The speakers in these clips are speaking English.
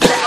Bam!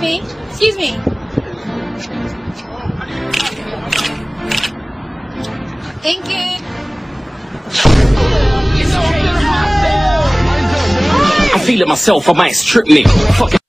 me. Excuse me. Thank you. I feel it myself, I might strip me. Fuck